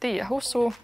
Tiia Hussu.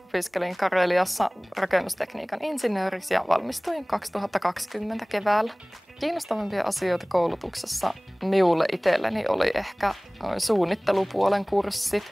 Opiskelin Kareliassa rakennustekniikan insinööriksi ja valmistuin 2020 keväällä. Kiinnostavimpia asioita koulutuksessa minulle itselleni oli ehkä suunnittelupuolen kurssit.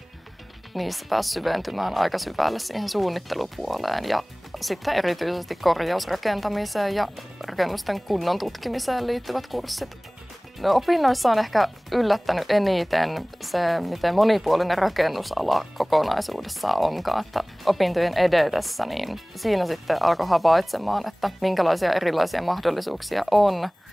Niissä pääsi syventymään aika syvälle siihen suunnittelupuoleen ja sitten erityisesti korjausrakentamiseen ja rakennusten kunnon tutkimiseen liittyvät kurssit. No, opinnoissa on ehkä yllättänyt eniten se, miten monipuolinen rakennusala kokonaisuudessaan onkaan. Että opintojen edetessä, niin siinä sitten alkoi havaitsemaan, että minkälaisia erilaisia mahdollisuuksia on.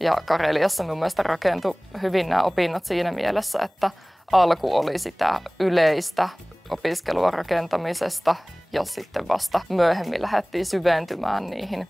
Ja Kareliassa mun mielestä rakentui hyvin nämä opinnot siinä mielessä, että alku oli sitä yleistä opiskelua rakentamisesta ja sitten vasta myöhemmin lähdettiin syventymään niihin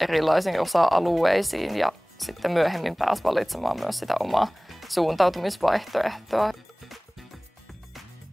erilaisiin osa-alueisiin ja sitten myöhemmin pääsi valitsemaan myös sitä omaa suuntautumisvaihtoehtoa.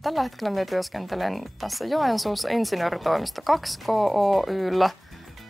Tällä hetkellä minä työskentelen tässä Joensuussa insinööritoimisto 2 KOYllä.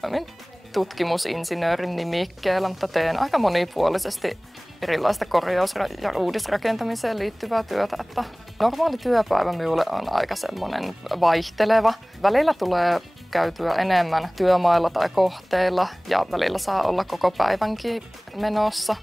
Olen tutkimusinsinöörin nimikkeellä, mutta teen aika monipuolisesti erilaista korjaus- ja uudisrakentamiseen liittyvää työtä. Että normaali työpäivä minulle on aika semmoinen vaihteleva. Välillä tulee käytyä enemmän työmailla tai kohteilla ja välillä saa olla koko päivänkin menossa.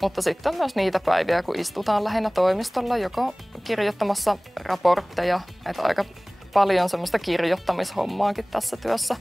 Mutta sitten on myös niitä päiviä, kun istutaan lähinnä toimistolla joko kirjoittamassa raportteja, että aika paljon semmoista kirjoittamishommaakin tässä työssä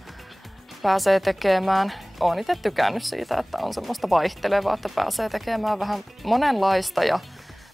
pääsee tekemään. Olen itse tykännyt siitä, että on semmoista vaihtelevaa, että pääsee tekemään vähän monenlaista ja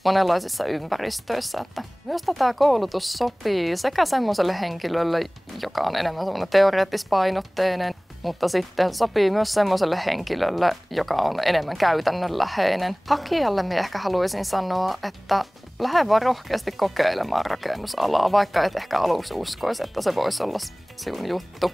monenlaisissa ympäristöissä. Että myös tämä koulutus sopii sekä semmoiselle henkilölle, joka on enemmän semmoinen teoreettispainotteinen, mutta sitten sopii myös semmoiselle henkilölle, joka on enemmän käytännönläheinen. Hakijalle minä ehkä haluaisin sanoa, että lähde vaan rohkeasti kokeilemaan rakennusalaa, vaikka et ehkä aluksi uskoisi, että se voisi olla sinun juttu.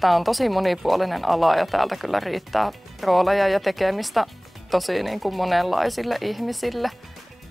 Tämä on tosi monipuolinen ala ja täältä kyllä riittää rooleja ja tekemistä tosi niin kuin monenlaisille ihmisille.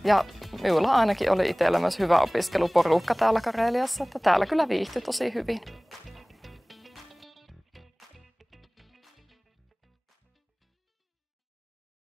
Ja minulla ainakin oli itsellä myös hyvä opiskeluporukka täällä Kareliassa, että täällä kyllä viihtyi tosi hyvin.